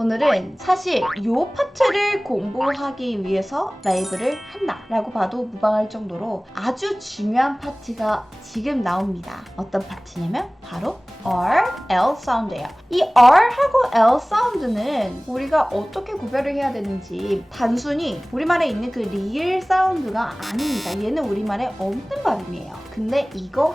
오늘은 사실 요 파트를 공부하기 위해서 라이브를 한다 라고 봐도 무방할 정도로 아주 중요한 파트가 지금 나옵니다. 어떤 파트냐면 바로 R, L 사운드예요. 이 R하고 L 사운드 는 우리가 어떻게 구별을 해야 되는지 단순히 우리말에 있는 그 리을 사운드가 아닙니다. 얘는 우리말에 없는 발음이에요. 근데 이거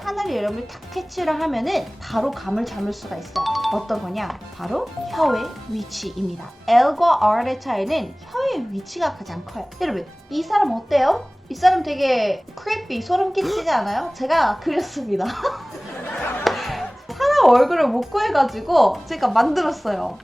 하나를 여러분이 탁 캐치를 하면은 바로 감을 잡을 수가 있어요. 어떤 거냐? 바로 혀의 위치입니다. L과 R의 차이는 혀의 위치가 가장 커요. 여러분, 이 사람 어때요? 이 사람 되게 creepy, 소름 끼치지 않아요? 제가 그렸습니다. 사람 얼굴을 못 구해가지고 제가 만들었어요.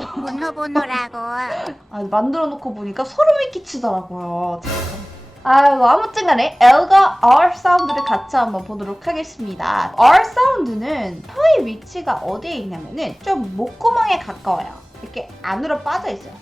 보노보노라고 아, 만들어 놓고 보니까 소름이 끼치더라고요. 잠깐. 아이고, 아무튼 간에 L과 R 사운드를 같이 한번 보도록 하겠습니다. R 사운드는 혀의 위치가 어디에 있냐면은 좀 목구멍에 가까워요. 이렇게 안으로 빠져 있어요.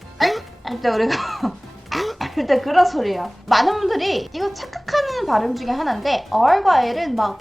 일단 우리가 일단 그런 소리예요. 많은 분들이 이거 착각하는 발음 중에 하나인데 R과 L은 막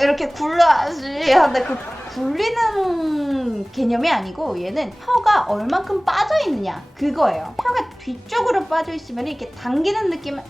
이렇게 굴러야지 하는데 그 굴리는 개념이 아니고 얘는 혀가 얼만큼 빠져 있느냐 그거예요. 혀가 뒤쪽으로 빠져 있으면 이렇게 당기는 느낌은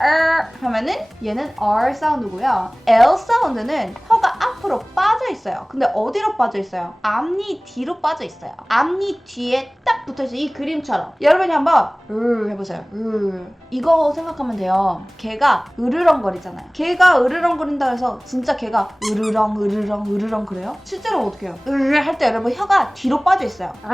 R, R 하면은 얘는 R 사운드고요. L 사운드는 혀가 앞으로 빠져 있어요. 근데 어디로 빠져 있어요? 앞니 뒤로 빠져 있어요. 앞니 뒤에 딱 붙어 있어요. 이 그림처럼. 여러분이 한번 으 해보세요. 으 이거 생각하면 돼요. 개가 으르렁거리잖아요. 개가 으르렁거린다 해서 진짜 개가 으르렁 으르렁 으르렁 그래요? 실제로 어떻게 해요? 으할 때 여러분 혀가 뒤로 빠져 있어요. 으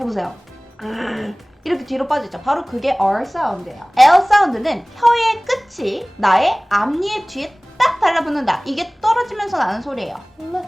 해보세요. 으 이렇게 뒤로 빠지죠. 바로 그게 R 사운드예요. L 사운드는 혀의 끝이 나의 앞니의 뒤에 딱 달라붙는다. 이게 떨어지면서 나는 소리예요. 르,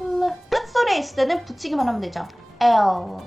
르. 끝소리에 있을 때는 붙이기만 하면 되죠. L,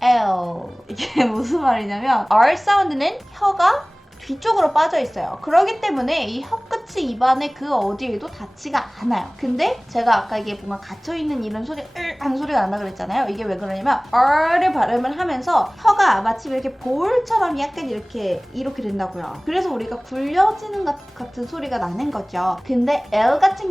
L. 이게 무슨 말이냐면 R 사운드는 혀가 뒤쪽으로 빠져 있어요. 그렇기 때문에 이 혀 끝이 입안의 그 어디에도 닿지가 않아요. 근데 제가 아까 이게 뭔가 갇혀 있는 이런 소리, 으 하는 소리가 난다 그랬잖아요. 이게 왜 그러냐면 R을 발음을 하면서 혀가 마치 이렇게 볼처럼 약간 이렇게 이렇게 된다고요. 그래서 우리가 굴려지는 것 같은 소리가 나는 거죠. 근데 L 같은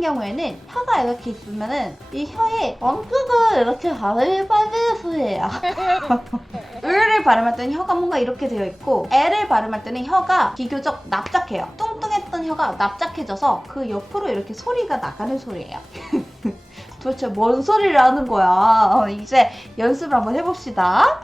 경우에는 혀가 이렇게 있으면은 이 혀에 엉크가 이렇게 발음이 빠지는 소리예요. 을을 발음할 때는 혀가 뭔가 이렇게 되어 있고 L을 발음할 때는 혀가 비교적 납작해요. 뚱뚱했던 혀가 납작해져서 그 옆으로 이렇게 소리가 나가는 소리예요. 도대체 뭔 소리를 하는 거야? 어, 이제 연습을 한번 해봅시다.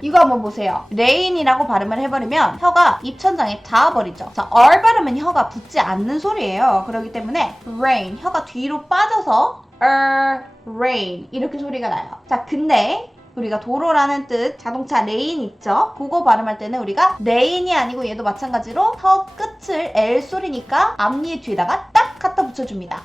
이거 한번 보세요. 레인이라고 발음을 해버리면 혀가 입천장에 닿아버리죠. 자, R 발음은 혀가 붙지 않는 소리예요. 그렇기 때문에 rain, 혀가 뒤로 빠져서 er, rain 이렇게 소리가 나요. 자, 근데 우리가 도로라는 뜻 자동차 레인 있죠? 그거 발음할 때는 우리가 레인이 아니고 얘도 마찬가지로 혀 끝을 L 소리니까 앞니 뒤에다가 딱 갖다 붙여줍니다.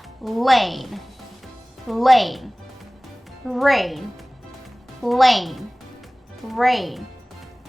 lane, lane, rain, lane, rain,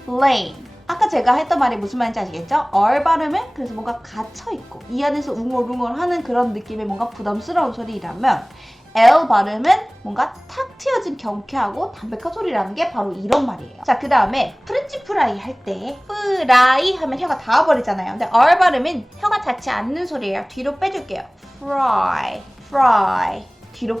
lane. 아까 제가 했던 말이 무슨 말인지 아시겠죠? 얼 발음은 그래서 뭔가 갇혀있고 이 안에서 웅얼웅얼 하는 그런 느낌의 뭔가 부담스러운 소리라면 L 발음은 뭔가 탁 트여진 경쾌하고 담백한 소리라는 게 바로 이런 말이에요. 자, 그 다음에 프렌치 프라이 할 때 프라이 하면 혀가 닿아버리잖아요. 근데 R 발음은 혀가 닿지 않는 소리예요. 뒤로 빼줄게요. fry, fry. 뒤로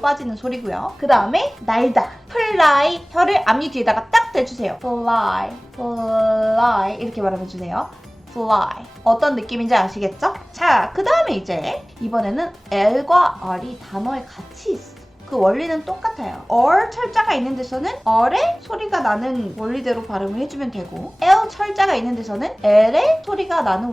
빠지는 소리고요. 그 다음에 날다, fly. 혀를 앞니 뒤에다가 딱 대주세요. fly, fly. 이렇게 발음해주세요. Fly. 어떤 느낌인지 아시겠죠? 자, 그 다음에 이제 이번에는 L과 R이 단어에 같이 있어. 그 원리는 똑같아요. R 철자가 있는 데서는 R의 소리가 나는 원리대로 발음을 해주면 되고 L 철자가 있는 데서는 L의 소리가 나는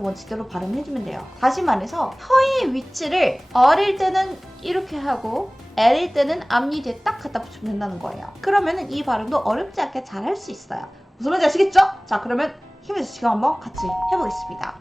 원칙대로 발음을 해주면 돼요. 다시 말해서 혀의 위치를 R일 때는 이렇게 하고 L일 때는 앞니 뒤에 딱 갖다 붙이면 된다는 거예요. 그러면은 이 발음도 어렵지 않게 잘 할 수 있어요. 무슨 말인지 아시겠죠? 자, 그러면 힘내서 지금 한번 같이 해보겠습니다.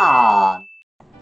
아하!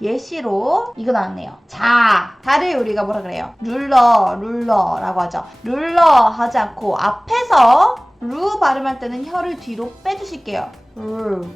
예시로 이거 나왔네요. 자, 다를 우리가 뭐라 그래요? 룰러, 룰러라고 하죠. 룰러 하지 않고 앞에서 루 발음할 때는 혀를 뒤로 빼주실게요. 루,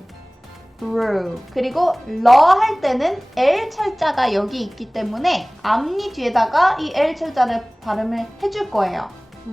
루. 그리고 러 할 때는 L 철자가 여기 있기 때문에 앞니 뒤에다가 이 L 철자를 발음을 해줄 거예요.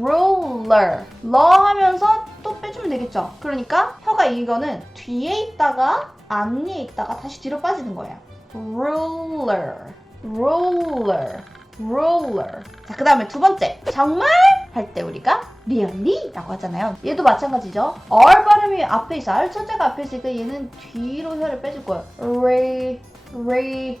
Ruler. 러 하면서 또 빼주면 되겠죠. 그러니까 혀가 이거는 뒤에 있다가 앞니에 있다가 다시 뒤로 빠지는 거예요. ruler, ruler, ruler. 자, 그 다음에 두 번째. 정말 할 때 우리가 really 라고 하잖아요. 얘도 마찬가지죠. R 발음이 앞에 있어. R 첫째가 앞에 있으니까 얘는 뒤로 혀를 빼줄 거예요. re, re,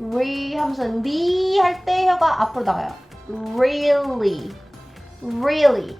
re 하면서 li 할 때 혀가 앞으로 나가요. really, really,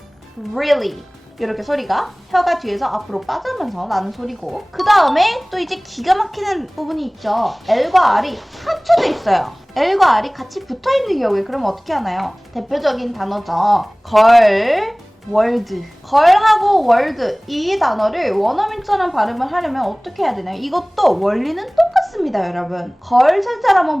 really. 이렇게 소리가 혀가 뒤에서 앞으로 빠지면서 나는 소리고 그 다음에 또 이제 기가 막히는 부분이 있죠 L과 R이 합쳐져 있어요 L과 R이 같이 붙어 있는 경우에 그러면 어떻게 하나요? 대표적인 단어죠 걸, 월드 걸하고 월드 이 단어를 원어민처럼 발음을 하려면 어떻게 해야 되나요? 이것도 원리는 똑같 습니다 여러분. 걸 철자를 한번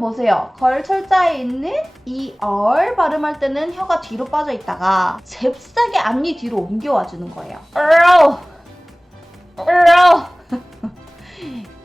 보세요. 걸 철자에 있는 이 얼 발음할 때는 혀가 뒤로 빠져 있다가 잽싸게 앞니 뒤로 옮겨와 주는 거예요. 으어 으어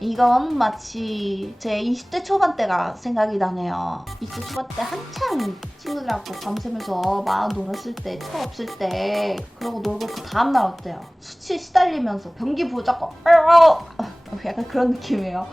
이건 마치 제 20대 초반 때가 생각이 나네요. 20대 초반 때 한창 친구들하고 밤새면서 막 놀았을 때, 차 없을 때, 그러고 놀고 그 다음날 어때요? 수치에 시달리면서 변기 으어! 약간 그런 느낌이에요.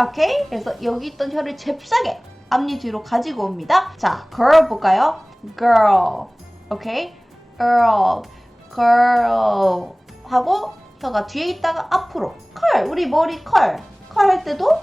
오케이? 그래서 여기 있던 혀를 잽싸게 앞니 뒤로 가지고 옵니다. 자, girl 볼까요? girl. 오케이? girl. girl. 하고 혀가 뒤에 있다가 앞으로. 컬 우리 머리 컬 컬 할 때도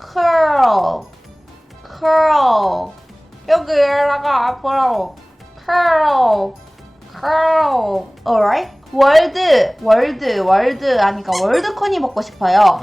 curl. curl. 여기다가 앞으로. curl. curl. alright. 월드 월드 월드 하니까 월드콘이 먹고 싶어요.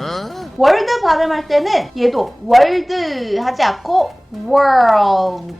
월드 발음할 때는 얘도 월드 하지 않고 world.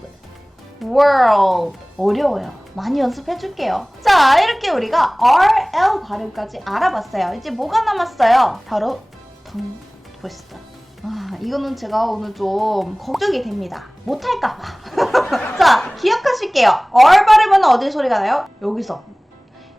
world. 어려워요. 많이 연습해 줄게요. 자, 이렇게 우리가 RL 발음까지 알아봤어요. 이제 뭐가 남았어요? 바로 덩 보시죠. 아, 이거는 제가 오늘 좀 걱정이 됩니다. 못할까봐. 자, 기억하실게요. R 발음은 어디 소리가 나요? 여기서.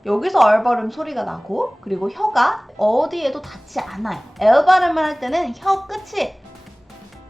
여기서 R 발음 소리가 나고, 그리고 혀가 어디에도 닿지 않아요. L 발음을 할 때는 혀 끝이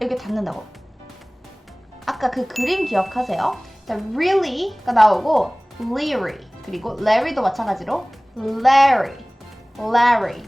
이렇게 닿는다고. 아까 그 그림 기억하세요? 자, really가 나오고 leery 그리고 larry도 마찬가지로 larry, larry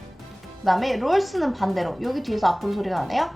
그 다음에 rolls는 반대로 여기 뒤에서 앞으로 소리가 나네요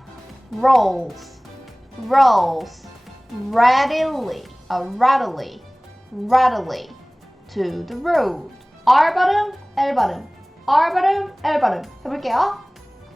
rolls, rolls readily, 아, readily, readily to the road R 발음, L 발음 R 발음, L 발음 해볼게요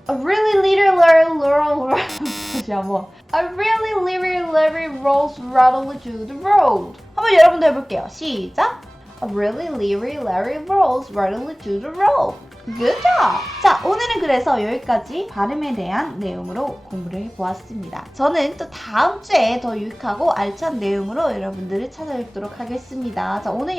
A really little Larry Laurel 다시 한번 A really little Larry rolls rattle to the road 한번 여러분도 해볼게요 시작 A really little Larry rolls rattle to the road Good job! 자, 오늘은 그래서 여기까지 발음에 대한 내용으로 공부를 해보았습니다. 저는 또 다음 주에 더 유익하고 알찬 내용으로 여러분들을 찾아뵙도록 하겠습니다. 자, 오늘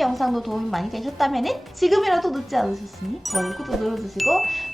영상도 도움이 많이 되셨다면 지금이라도 늦지 않으셨으니 좋아요, 구독 눌러주시고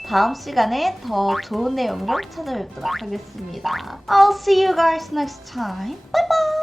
다음 시간에 더 좋은 내용으로 찾아뵙도록 하겠습니다. I'll see you guys next time. Bye bye!